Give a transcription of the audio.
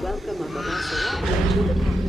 to welcome Amama to the party.